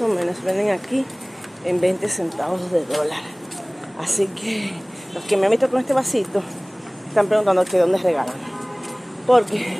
o menos venden aquí en 20 centavos de dólar. Así que los que me han visto con este vasito están preguntando que dónde regalan. Porque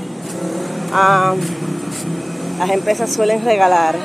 las empresas suelen regalar.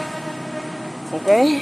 ¿Ok?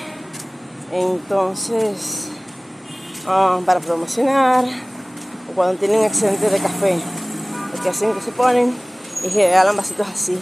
Entonces, para promocionar o cuando tienen excedente de café, lo que hacen que se ponen y regalan vasitos así.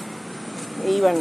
Y bueno,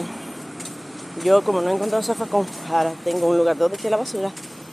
yo como no he encontrado con ahora tengo un lugar donde echar la basura.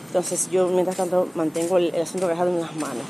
Entonces yo mientras tanto mantengo el, asunto asunto en las manos.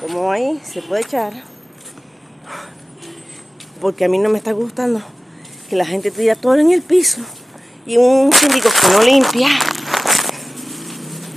Como ahí se puede echar. Porque a mí no me está gustando que la gente tira todo en el piso. Y un síndico que no limpia.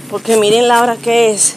Porque miren la hora que es.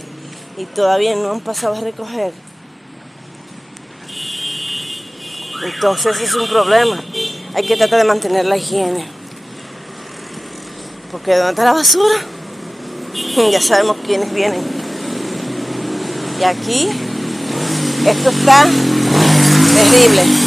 Y todavía no han pasado a recoger. Entonces es un problema hay que tratar de mantener la higiene. Porque ¿dónde está la basura? Ya sabemos quiénes vienen. Y aquí, esto está terrible.